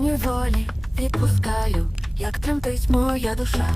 останньої волі відпускаю, як тремтить моя душа.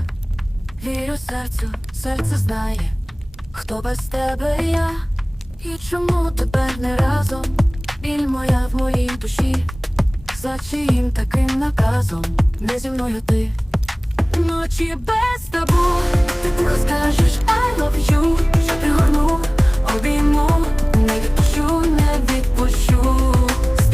Вірю серцю, серце знає, хто без тебе я, і чому тепер не разом, біль моя в моїй душі, за чиїм таким наказом, не зі мною ти. Ночі без табу, ти тихо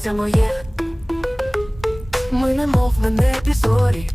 щастя моє. Ми немов на небі зорі,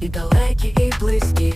і далекі, і близькі,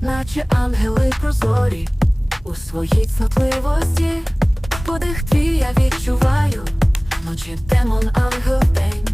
наче ангели прозорі, у своїй цнотливості. Подих твій я відчуваю, ночі демон, ангел день,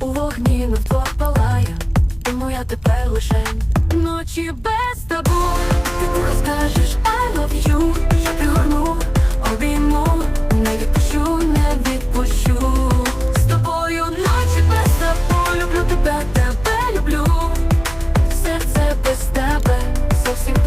у вогні ми вдвох палає, тому я тепер лишень. Ночі без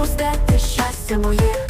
пусте те щастя моє.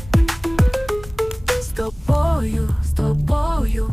З тобою, з тобою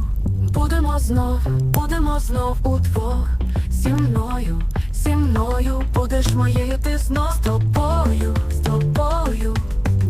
будемо знов, будемо знов удвох. Зі мною, зі мною будеш моєю, ти знов з тобою, з тобою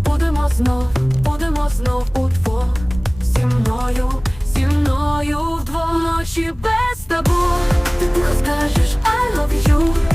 будемо знов, будемо знов удвох. Зі мною, зі мною вдвох ночі без тобою Ти тихо скажеш I love you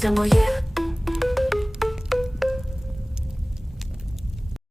серце моє.